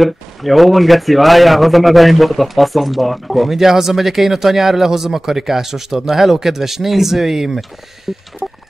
De jó van, Geci, várjál, hozom az aimbotot a faszomba, akkor. Mindjárt hazamegyek én a tanyára, lehozom a karikásostod. Na hello, kedves nézőim!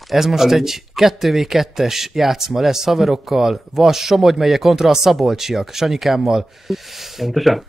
Ez most egy 2v2-es játszma lesz haverokkal. Vas, Somogy megye kontra a Szabolcsiak, Sanyikámmal. Pontosan?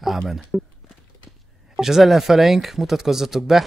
Ámen. És az ellenfeleink, mutatkozzatok be.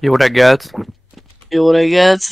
Jó reggelt! Jó reggelt!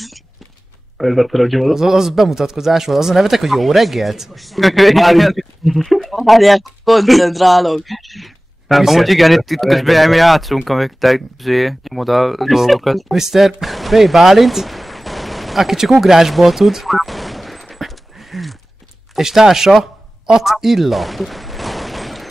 Az, az bemutatkozás volt. Az a nevetek, hogy jó reggelt? Várják, koncentrálok. Nem Amúgy kell. igen, itt, itt közben mi játszunk, amíg te zsé, nyomod a dolgokat. Mr. P. Bálint, aki csak ugrásból tud. És társa Attila.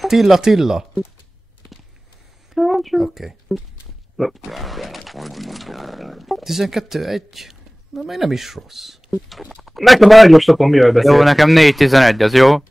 Tilla Tilla. Oké. Okay. 12-1. Na, még nem is rossz. Nekem a legjobb stopon mivel Jó, beszél. nekem 4-11, az jó?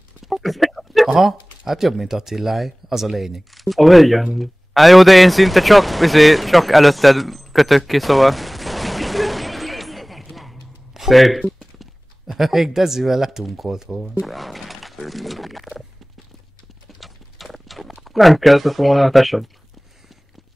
Aha, hát jobb, mint Attiláj. Az a lényeg. A végén. Hát jó, de én szinte csak, izé, csak előtted kötök ki, szóval. Szép. Még Dezivel letunkolt volna. Nem kellett volna a tesod.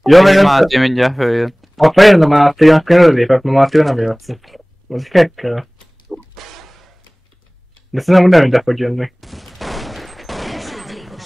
Jó, meg Én nem, Máté mindjárt följön. ha feljön a Máté, akkor előlépek, mert Máté nem játszik. Az kekkel. De szerintem nem ide fog jönni.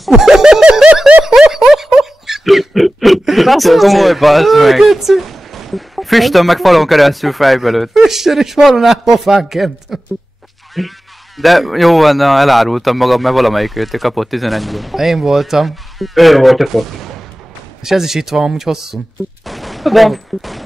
Komoly, bazd meg! Füstön meg falon keresztül fejbe lőtt. Isten is valonál pofán kent. De jó van, na, elárultam magam, mert valamelyik őtől kapott 11-ből. Én voltam. Ő volt ez ott. És ez is itt van amúgy hosszú. Tudom.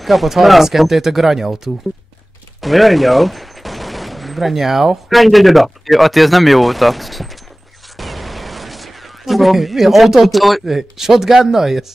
Kapott 32-t a Granyautó. Granyau. Menj egy oda. Ati, ez nem jó tax. Tudom. Mi? Autót? Shotgunnal jössz?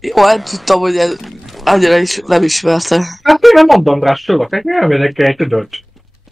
Jó, hát tudtam, hogy ez annyira is nem ismerte. Hát én nem mondom rá sülök, nekem nem érdekel, tudod.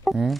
Hm.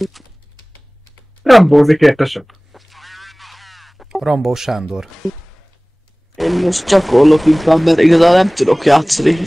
Nem bózik érte sok. Rambó Sándor. Én most gyakorlok inkább, mert igazán nem tudok játszani.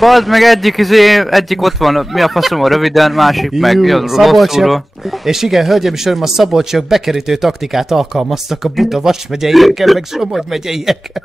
Bazd meg egyik izé, egyik ott van, mi a faszom a röviden, másik meg jön Szabolcsiak. És igen, hölgyeim és uraim, a Szabolcsiak bekerítő taktikát alkalmaztak a buta Vas megyeiekkel, meg Somogy megyeiekkel.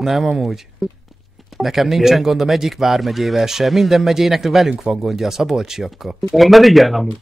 Nem, amúgy. Nekem nincsen gondom egyik vármegyével se. Minden megyének velünk van gondja, a Szabolcsiakkal. Mondod igen, amúgy.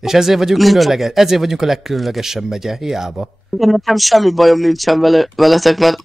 És ezért vagyunk Nincs. különleges, ezért vagyunk a legkülönlegesebb megye, hiába. Én nekem semmi bajom nincsen vele, veletek, mert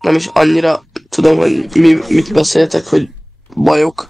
nem is annyira tudom, hogy mi, mit beszéltek, hogy bajok.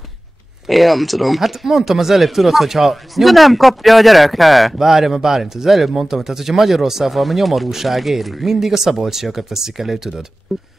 Én nem tudom. Hát mondtam az előbb, tudod, hogyha... De nem kapja a gyerek, he? Várj, mert Bálint, az előbb mondtam, tehát hogyha Magyarország valami nyomorúság éri, mindig a szabolcsiakat veszik elő, tudod?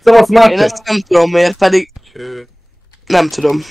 Szóval Én ezt nem tudom miért, pedig nem tudom.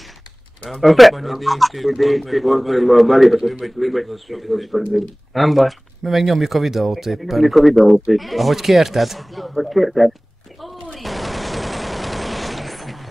Nem baj. Mi megnyomjuk a videót éppen. a videót is. Ahogy kérted. Hogy kérted?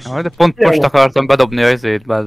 Ja, De pont most akartam bedobni a izét, meg.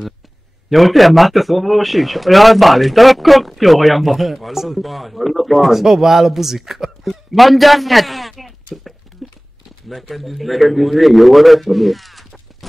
Jó, hogy tényleg Máté szóval sincs. Ja, Bálint, akkor jó olyan van. Vannak van. Szóval áll a buzika. Mondjad! Neked izé jó lesz?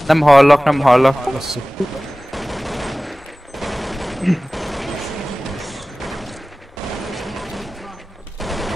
Nem hallak, nem hallak. Hosszú.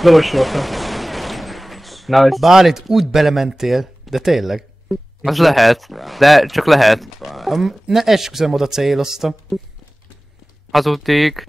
Lovas voltam. Nice. Bálint úgy belementél, de tényleg. Az lehet, de csak lehet. Am- Ne esküszöm, oda céloztam. Hazudték.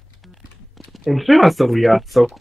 Én olyan szorú játszok.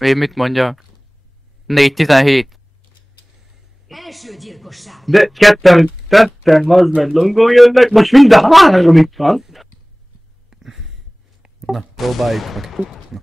Én mit mondja? 4-17. Első gyilkosság. De ketten, ketten, az meg longó jönnek, most mind a három itt van. Na, próbáljuk meg. Na.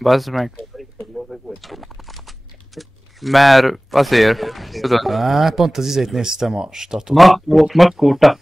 Bazd meg. Mert azért, tudod, Á, pont az izét néztem a statot. Ma, volt, makkóta.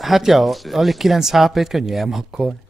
Hát ja, alig 9 HP-t könnyű elmakkol.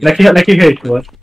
Neki, neki hét volt.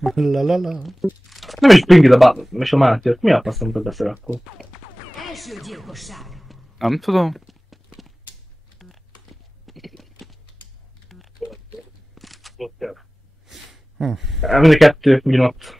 La la la. Nem is pingid a bá... és a Máté. Mi a faszomra beszél akkor? Első gyilkosság. nem tudom. Mind a kettő ugyanott.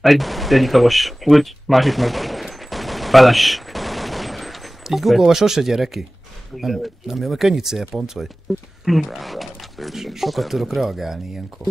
Egy, egyik tavos. Úgy, másik meg. Feles. Így Google-va sose gyere ki. Nem, nem jó, mert könnyű célpont vagy. Sokat tudok reagálni ilyenkor.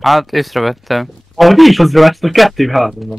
Hát észrevettem. Ahogy így is hozzávett, hogy kettő három van.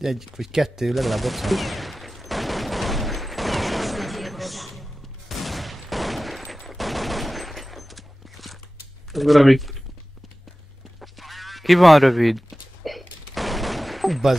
Egy vagy kettő, legalább ott van. Rövid. Ki van rövid? Meg.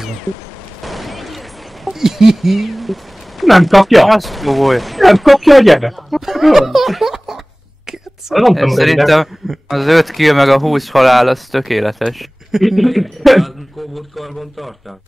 Nem kapja. Az jó volt. Nem kapja a gyerek. Nem tudom, Szerintem az 5 kill meg a 20 halál az tökéletes. Mikor volt karbantartás?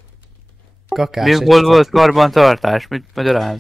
Kakás. Hol volt karbantartás? Mit magyaráz?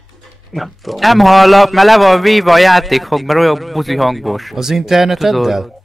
Nem tudom. Nem hallak, mert le van víva a játékhang, mert olyan buzi hangos. Az interneteddel?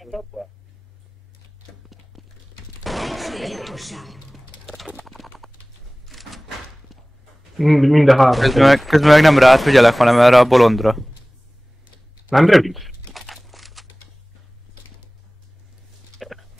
Mind, mind a három. Közben meg, közben meg nem rád figyelek, hanem erre a bolondra. Nem rövid?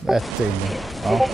Hát tényleg. Ah.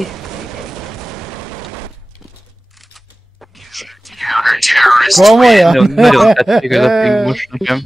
Komolyan? Nagyon, nagyon tetszik ez a ping most nekem.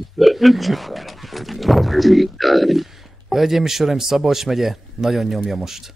Hölgyeim és uraim, Szabolcs megye nagyon nyomja most.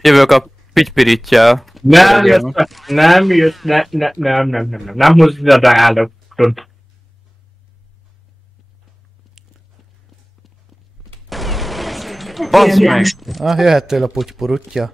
Jövök a pitypiritjel. Nem jössz, nem jössz, ne, ne, nem, nem, nem, nem, nem hozz ide a állapot. Basz meg! Ah, jöhet tőle a putypurutja.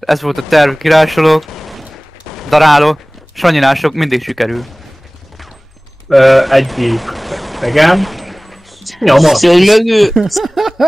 Ez volt a terv, kirásolok, darálok, sanyinások, mindig sikerül. Ö, egyik. Igen. Nyomod. Meg ő.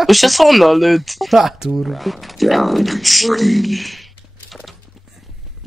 Most ez honnan lőtt? Hátulról.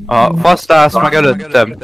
A fasztász meg előttem.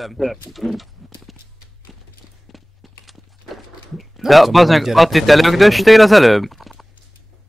De bazd meg. Atti, te lögdöstél az előbb?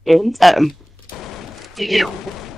Én nem.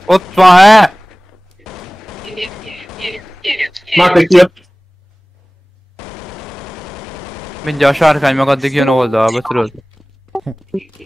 Ott van, he? Máték jött. Mindjárt a sárkány meg addig jön oldalba, tudod?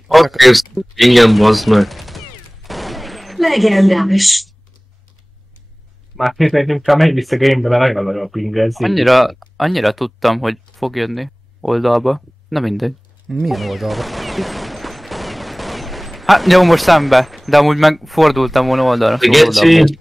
Oké, ezt igen, bazd meg. Legendás. Máték szerintem csak megy vissza gamebe, mert nagyon nagyon pingezni. Annyira, annyira tudtam, hogy fog jönni oldalba. Na mindegy. Milyen oldalra? Hát jó, most szembe, de amúgy meg fordultam volna oldalra. Geci.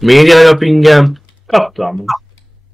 Miért jaj a pingem? Kaptam.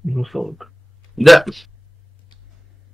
Muszolok. De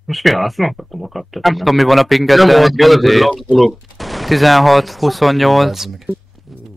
Most mi van? Azt nem kaptam a kaptat. Nem tudom mi van a pinget, nem de volt izé laggolok. 16, 28, Bazd meg.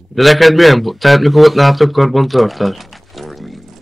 De neked milyen volt? Tehát mikor volt nálatok karbantartás?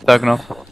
tegnap.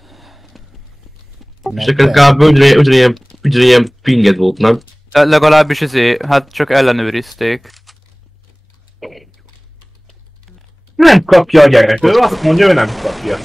És neked kb. ugyanilyen, ugyanilyen, pinged volt, nem? Legalábbis izé, hát csak ellenőrizték. Nem kapja a gyerek. Ő azt mondja, ő nem kapja.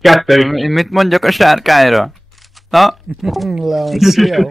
Kettő. Én mit mondjak a sárkányra? Na, Leon, szia.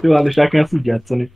Jó, és el kell ezt úgy játszani.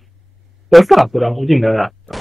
De azt látod amúgy, innen láttam.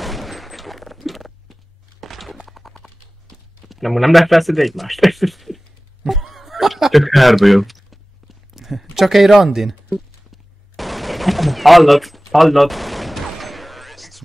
Nem, nem lehet felszedni egymást. Csak hárba jön. Csak egy randin. hallod, hallod.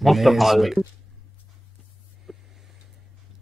Hallod. meg.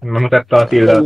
Nem mutatta a Tilla.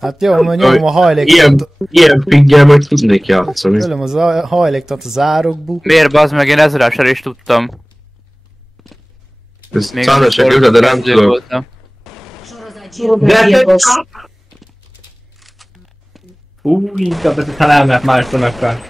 Hát jó, mert nyomom a Ilyen, hajléktalanat. ilyen pinggel majd tudnék játszani. Ölöm az a- hajléktalanat az árokbu. miért bazd meg, én ezredszer is tudtam. Ez amikor jön, de nem voltam. Sorozatgyilkos. Hú, inkább ez talán elmehet más szemekkel.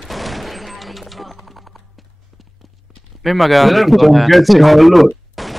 Mi meg De nem tudom, Geci, hallod?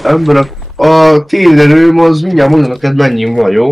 Ember a, a télerőm az mindjárt mondom neked mennyi van, jó?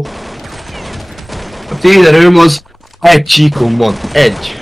A télerőm az egy csíkon van. Egy.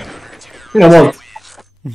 Nem mond.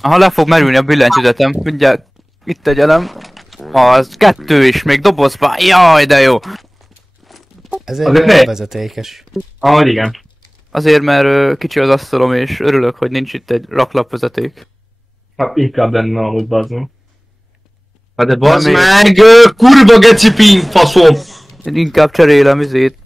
Ha le fog merülni a billentyűzetem, mindjárt itt tegyelem. Az kettő is, még dobozba. Jaj, de jó. Ez egy Azért olyan ne- vezetékes. Ah, igen. Azért, mert ö, kicsi az asztalom, és örülök, hogy nincs itt egy raklapvezeték. Hát inkább lenne amúgy bazni. Hát de bazd meg, kurva geci ping faszom! Én inkább cserélem izét.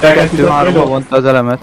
Kettő-háromba vonta az elemet.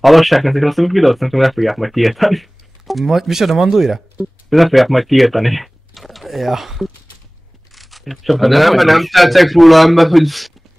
Hallosság nekik azt, hogy videót szerintem le fogják majd kiérteni. Mo- Micsoda, mondd újra? Le fogják majd tiltani. Ja. Sokan De nem, mert nem tettek róla ember, hogy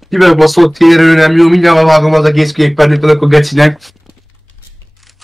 kivel baszott térő, nem jó, mindjárt vágom az egész képernyőt annak a gecinek.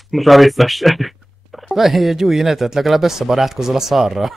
Most már visszas. Vegyél egy új netet, legalább összebarátkozol a szarra.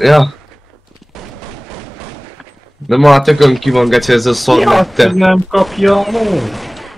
Ja. De ma tökön ki van geci ez a szar Ja, nem kapja. ó.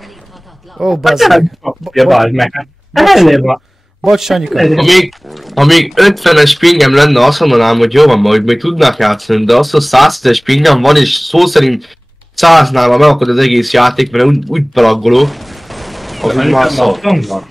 Állíthatatlan. Ó, bazd Nem meg. kapja, báld meg. Elé van. Bocs, Sanyika. Ha még, ha még 50-es pingem lenne, azt mondanám, hogy jó van, majd még tudnak játszani, de az, hogy 110-es pingem van, és szó szerint 100-nál már megakad az egész játék, mert úgy, úgy belaggoló. Az úgy már szó. Van, van.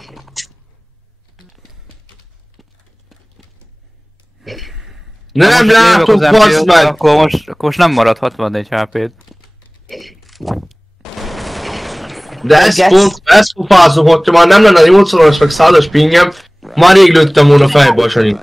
Nem látok, MP-t, meg! Akkor most, akkor most nem marad 64 HP-t. De ez Geci. pont, ez pofázom, hogyha már nem lenne 80-as meg 100-as pingem, már rég lőttem volna fejbe a Sanyi.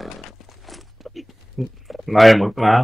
Na, én most már.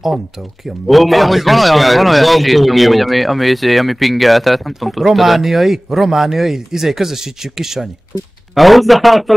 Antó, ki a Ó, már hogy van olyan, van olyan amúgy, ami, ami, izé, ami pingel, tehát nem tudom, tudtad Romániai, romániai, izé, közösítsük ki, Sanyi. Na, hozzá hátra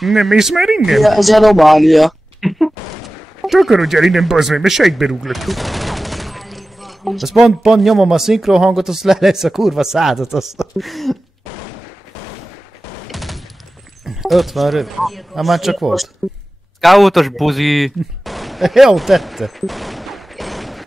Nem mész már innen? Ja, ez a Románia. Takarodj el innen, bazd meg, mert sejtbe rúglak. Azt pont, pont nyomom a szinkron hangot, az le lesz a kurva szádat, azt. Ott van rövid. Hát már csak volt. Scoutos buzi. Jó tette.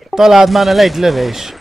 Találd már el egy lövés.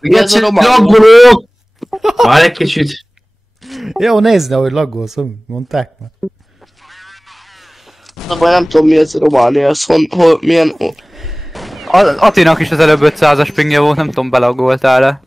Geci, laggolók! Várj egy kicsit. Jó, nézd, ahogy laggolsz, mondták már. De baj nem tudom mi ez a Románia, ez hon, hol, milyen... Atinak is az előbb 500-as pingje volt, nem tudom, belagoltál-e.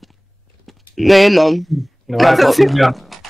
Ne, én nem. Na, hát.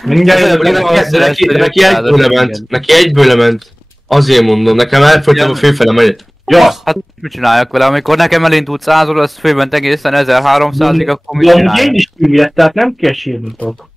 Mindjárt Ez neki, egyből lement. Neki egyből lement. Azért mondom, nekem elfogytam a főfele megy. Ja, Hát mit csináljak vele, amikor nekem elindult 100 az főment egészen 1300-ig, akkor mit Ja, amúgy én csináljak? is küldjek, tehát nem kell sírnotok.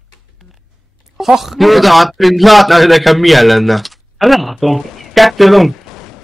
Ha, Jó, de hát mint látnál, hogy nekem milyen lenne. Hát látom. Kettő van.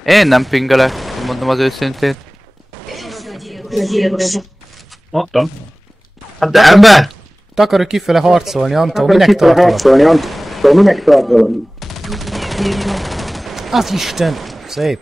Én nem pingelek, mondom az őszintét. Adtam. Hát de ember! takarod kifele harcolni, Antó, minek tartalak? Az Isten! Szép.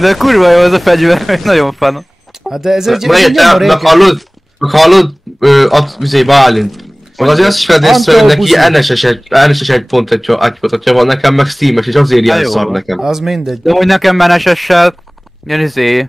De kurva jó az a fegyver, nagyon fan. Hát de ez egy, ez egy te, hallod? Hallod? Ö, at, üzé Bálint. Meg azért azt is fel észre, hogy neki NSS egy, NSS egy pont egy, pontatja van, nekem meg Steam-es, és azért ilyen jó. szar nekem. Az mindegy. De hogy nekem menesessel, ilyen izé,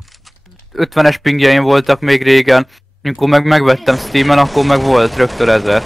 50-es pingjeim voltak még régen, amikor meg megvettem Steam-en, akkor meg volt rögtön ezer.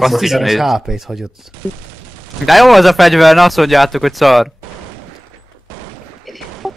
Azt is 210 nézd. HP-t hagyott. De jó az a fegyver, ne azt mondjátok, hogy szar.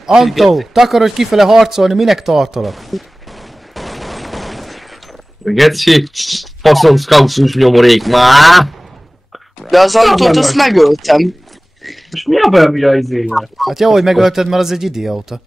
Antó, takarodj kifele harcolni, minek tartalak? Geci, faszom scoutus nyomorék, má! De az Antót azt megöltem. Most mi a baj, hogy a izéje? Hát jó, hogy megölted, mert az egy idióta.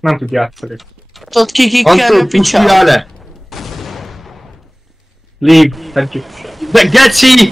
Nem tud játszani. Tudod ki ki kell a picsába? Leave, thank you. De Geci!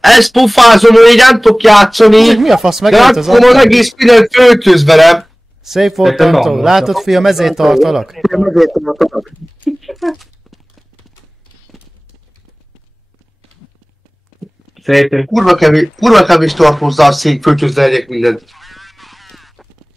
Ezt pufázom, hogy így nem tudok játszani! Mi a fasz megölt az akkor az egész minden föltöz velem! Szép volt Antó. Látod fiam, ezért tartalak? Szépen. Kurva kevés, kurva kevés tart hozzá a szék, föltöz legyek mindent.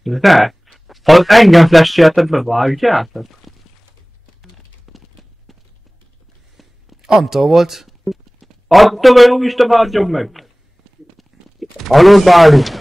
De? Ha engem flasheltek, bevágjátok? Antó volt. Attól vagy jó Isten vágyom meg! Hallod, Bálint?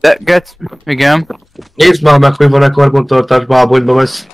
De, get, igen. Nézd már meg, hogy van-e karbantartás bábonyban, ez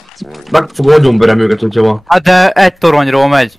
meg fog agyonverem őket, hogyha van. Hát de egy toronyról megy.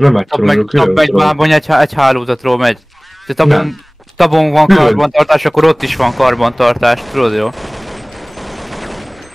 Nem egy Tab meg, tab egy bábony, egy, egy hálózatról megy. Tehát tabon, Nem. tabon van Külön. karbantartás, akkor ott is van karbantartás, tudod jó?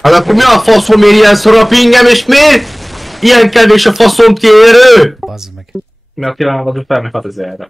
Hát akkor mi a faszom ér ilyen szar a pingem, és miért? Ilyen kevés a faszom térő? Bazd meg. Mi a pillanatban felmegy 6000-re.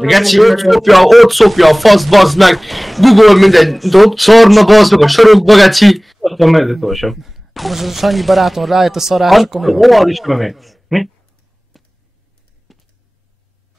Geci, ott szopja, ott szopja a fasz, bazd meg. Google mindegy, ott szarna, bazd meg a sarokba, geci. Ott van meg az utolsó. Most a Sanyi barátom rájött a szarás, akkor mi van? Hol is bemész? Mi?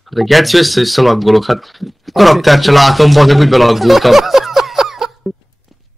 De geci, össze-vissza laggolok, hát karaktert se látom, bazd meg, úgy belaggoltam.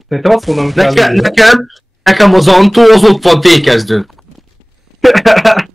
Szerintem azt mondom, kell Nekem, nekem, nekem az Antó az ott van T-kezdőn.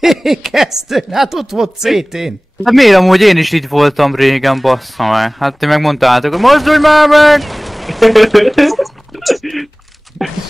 Kezdő, hát ott volt CT-n. Hát miért amúgy én is itt voltam régen, bassza meg. Hát ti meg mondtátok, hogy mozdulj már meg!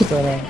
Istenem.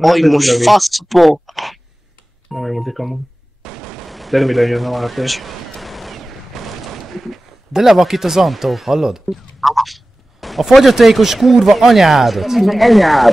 Aj, most faszpó. Nem émozik amúgy. De röviden jön a Máté. De levakít az Antó, hallod? A fogyatékos kurva anyádat. Na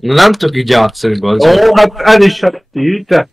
nem tudok így játszani, bazd. Ó, hát ez is, hát így te.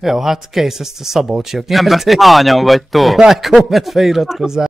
Jó, hát kész, ezt a Szabolcsiak nyerték. hányan vagytok? Like, komment, feliratkozzál.